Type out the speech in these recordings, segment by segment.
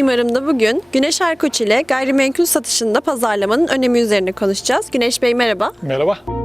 Mimarım'da bugün Güneş Erkoç ile gayrimenkul satışında pazarlamanın önemi üzerine konuşacağız. Güneş Bey merhaba. Merhaba.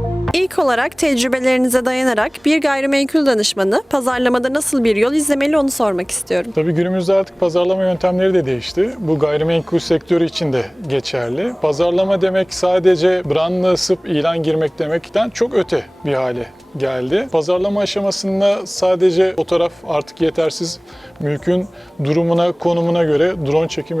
İlk olarak tecrübelerinize dayanarak bir gayrimenkul danışmanı pazarlamada nasıl bir yol izlemeli onu sormak istiyorum. Tabii günümüzde artık pazarlama yöntemleri de değişti. Bu gayrimenkul sektörü için de geçerli. Pazarlama demek sadece brandla ısıp ilan girmek demekten çok öte bir hale geldi. Pazarlama aşamasında sadece fotoğraf artık yetersiz. Mülkün durumuna, konumuna göre drone çekim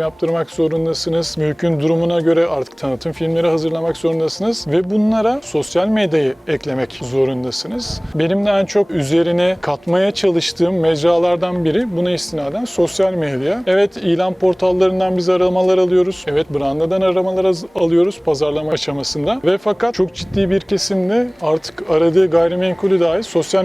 yaptırmak zorundasınız. Mülkün durumuna göre artık tanıtım filmleri hazırlamak zorundasınız ve bunlara sosyal medyayı eklemek zorundasınız. Benim de en çok üzerine katmaya çalıştığım mecralardan biri buna istinaden sosyal medya. Evet ilan portallarından biz aramalar alıyoruz. Evet brandadan aramalar alıyoruz pazarlama aşamasında. Ve fakat çok ciddi bir kesimde artık aradığı gayrimenkulü dahi sosyal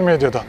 medyadan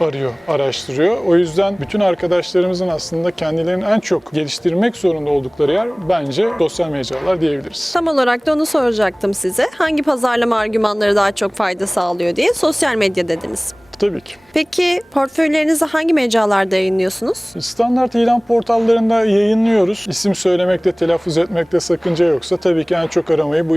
arıyor, araştırıyor. O yüzden bütün arkadaşlarımızın aslında kendilerini en çok geliştirmek zorunda oldukları yer bence sosyal mecralar diyebiliriz. Tam olarak da onu soracaktım size. Hangi pazarlama argümanları daha çok fayda sağlıyor diye sosyal medya dediniz. Tabii ki. Peki portföylerinizi hangi mecralarda yayınlıyorsunuz? Standart ilan portallarında yayınlıyoruz. İsim söylemekte, telaffuz etmekte sakınca yoksa tabii ki en çok aramayı bu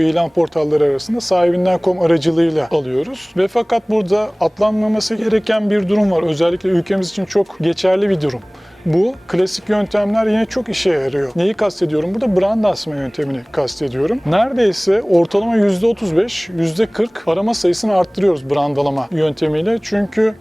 ilan portalları arasında sahibinden.com aracılığıyla alıyoruz. Ve fakat burada atlanmaması gereken bir durum var. Özellikle ülkemiz için çok geçerli bir durum. Bu klasik yöntemler yine çok işe yarıyor. Neyi kastediyorum? Burada brand asma yöntemini kastediyorum. Neredeyse ortalama %35, %40 arama sayısını arttırıyoruz brandalama yöntemiyle. Çünkü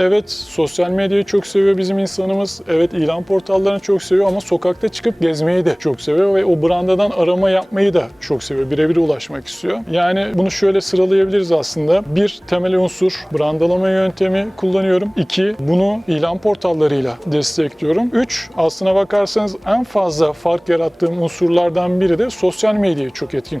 Evet sosyal medyayı çok seviyor bizim insanımız. Evet ilan portallarını çok seviyor ama sokakta çıkıp gezmeyi de çok seviyor ve o brandadan arama yapmayı da çok seviyor. Birebir ulaşmak istiyor. Yani bunu şöyle sıralayabiliriz aslında. Bir temel unsur brandalama yöntemi kullanıyorum. İki bunu ilan portallarıyla destekliyorum. Üç aslına bakarsanız en fazla fark yarattığım unsurlardan biri de sosyal medyayı çok etkin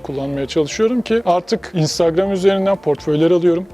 kullanmaya çalışıyorum ki artık Instagram üzerinden portföyler alıyorum.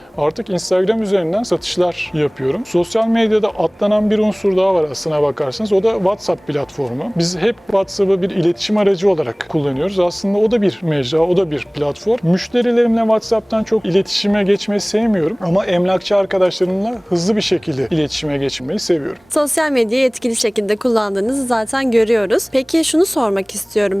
Artık Instagram üzerinden satışlar yapıyorum. Sosyal medyada atlanan bir unsur daha var aslına bakarsanız. O da WhatsApp platformu. Biz hep WhatsApp'ı bir iletişim aracı olarak kullanıyoruz. Aslında o da bir mecra, o da bir platform. Müşterilerimle WhatsApp'tan çok iletişime geçmeyi sevmiyorum. Ama emlakçı arkadaşlarımla hızlı bir şekilde iletişime geçmeyi seviyorum. Sosyal medyayı etkili şekilde kullandığınızı zaten görüyoruz. Peki şunu sormak istiyorum.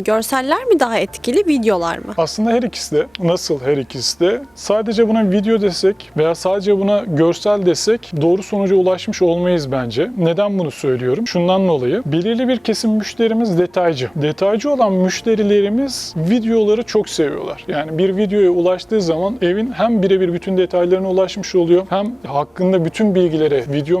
Görseller mi daha etkili, videolar mı? Aslında her ikisi de, nasıl her ikisi de, sadece buna video desek veya sadece buna görsel desek doğru sonuca ulaşmış olmayız bence. Neden bunu söylüyorum? Şundan dolayı belirli bir kesim müşterimiz detaycı. Detaycı olan müşterilerimiz videoları çok seviyorlar. Yani bir videoya ulaştığı zaman evin hem birebir bütün detaylarına ulaşmış oluyor hem hakkında bütün bilgilere video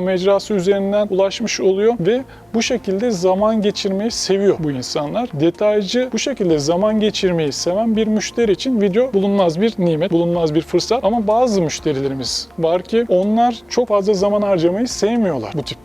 mecrası üzerinden ulaşmış oluyor ve bu şekilde zaman geçirmeyi seviyor bu insanlar. Detaycı bu şekilde zaman geçirmeyi seven bir müşteri için video bulunmaz bir nimet, bulunmaz bir fırsat. Ama bazı müşterilerimiz var ki onlar çok fazla zaman harcamayı sevmiyorlar bu tip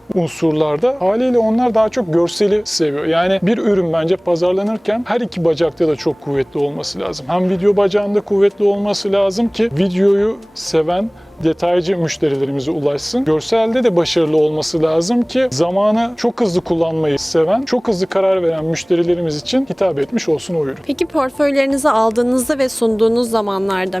unsurlarda. Haliyle onlar daha çok görseli seviyor. Yani bir ürün bence pazarlanırken her iki bacakta da çok kuvvetli olması lazım. Hem video bacağında kuvvetli olması lazım ki videoyu seven detaycı müşterilerimize ulaşsın. Görselde de başarılı olması lazım ki zamanı çok hızlı kullanmayı seven, çok hızlı karar veren müşterilerimiz için hitap etmiş olsun o ürün. Peki portföylerinizi aldığınızda ve sunduğunuz zamanlarda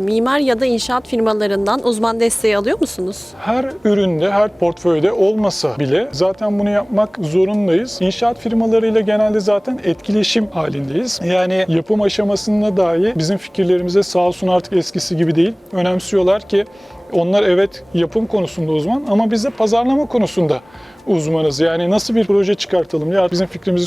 mimar ya da inşaat firmalarından uzman desteği alıyor musunuz? Her üründe, her portföyde olmasa bile zaten bunu yapmak zorundayız. İnşaat firmalarıyla genelde zaten etkileşim halindeyiz. Yani yapım aşamasında dahi bizim fikirlerimize sağ olsun artık eskisi gibi değil. Önemsiyorlar ki onlar evet yapım konusunda uzman ama biz de pazarlama konusunda uzmanız. Yani nasıl bir proje çıkartalım diye bizim fikrimizi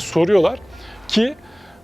soruyorlar ki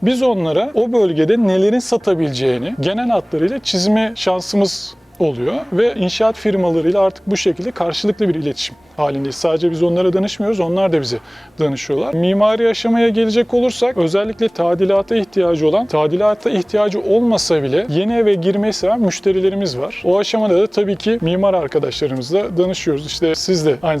biz onlara o bölgede nelerin satabileceğini genel hatlarıyla çizme şansımız oluyor ve inşaat firmalarıyla artık bu şekilde karşılıklı bir iletişim halindeyiz. Sadece biz onlara danışmıyoruz, onlar da bize danışıyorlar. Mimari aşamaya gelecek olursak özellikle tadilata ihtiyacı olan, tadilata ihtiyacı olmasa bile yeni eve girmeyi seven müşterilerimiz var. O aşamada da tabii ki mimar arkadaşlarımızla danışıyoruz. İşte siz de aynı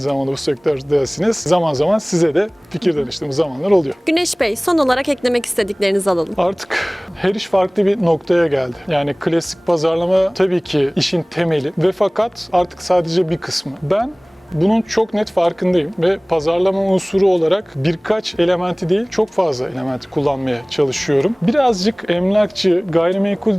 zamanda bu sektördesiniz. Zaman zaman size de fikir danıştığımız zamanlar oluyor. Güneş Bey, son olarak eklemek istediklerinizi alalım. Artık her iş farklı bir noktaya geldi. Yani klasik pazarlama tabii ki işin temeli ve fakat artık sadece bir kısmı. Ben Bunun çok net farkındayım ve pazarlama unsuru olarak birkaç elementi değil çok fazla elementi kullanmaya çalışıyorum. Birazcık emlakçı, gayrimenkul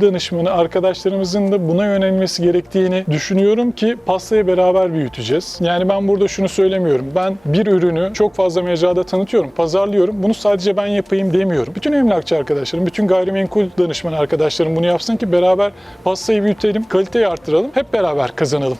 danışmanı arkadaşlarımızın da buna yönelmesi gerektiğini düşünüyorum ki pastayı beraber büyüteceğiz. Yani ben burada şunu söylemiyorum. Ben bir ürünü çok fazla mecrada tanıtıyorum, pazarlıyorum. Bunu sadece ben yapayım demiyorum. Bütün emlakçı arkadaşlarım, bütün gayrimenkul danışman arkadaşlarım bunu yapsın ki beraber pastayı büyütelim, kaliteyi arttıralım, hep beraber kazanalım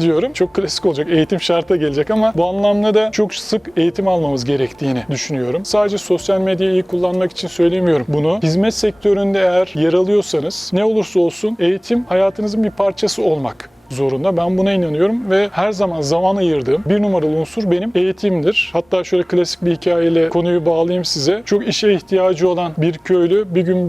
diyorum. Çok klasik olacak. Eğitim şarta gelecek ama bu anlamda da çok sık eğitim almamız gerektiğini düşünüyorum. Sadece sosyal medyayı iyi kullanmak için söylemiyorum bunu. Hizmet sektöründe eğer yer alıyorsanız ne olursa olsun eğitim hayatınızın bir parçası olmak zorunda. Ben buna inanıyorum ve her zaman zaman ayırdığım bir numaralı unsur benim eğitimdir. Hatta şöyle klasik bir hikayeyle konuyu bağlayayım size. Çok işe ihtiyacı olan bir köylü bir gün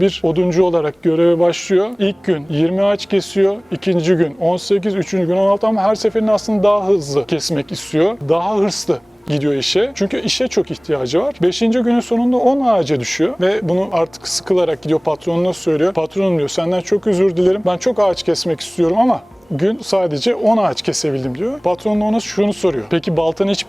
bir oduncu olarak göreve başlıyor. İlk gün 20 ağaç kesiyor, ikinci gün 18, üçüncü gün 16 ama her seferinde aslında daha hızlı kesmek istiyor. Daha hırslı gidiyor işe. Çünkü işe çok ihtiyacı var. Beşinci günün sonunda 10 ağaca düşüyor ve bunu artık sıkılarak gidiyor patronuna söylüyor. Patronum diyor senden çok özür dilerim. Ben çok ağaç kesmek istiyorum ama gün sadece 10 ağaç kesebildim diyor. Patron ona şunu soruyor. Peki baltanı hiç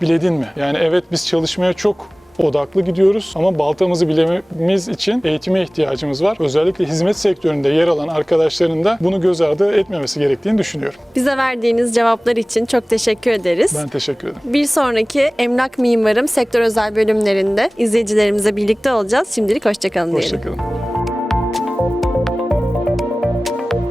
biledin mi? Yani evet biz çalışmaya çok odaklı gidiyoruz ama baltamızı bilememiz için eğitime ihtiyacımız var. Özellikle hizmet sektöründe yer alan arkadaşların da bunu göz ardı etmemesi gerektiğini düşünüyorum. Bize verdiğiniz cevaplar için çok teşekkür ederiz. Ben teşekkür ederim. Bir sonraki Emlak Mimarım sektör özel bölümlerinde izleyicilerimize birlikte olacağız. Şimdilik hoşçakalın diyelim. Hoşçakalın.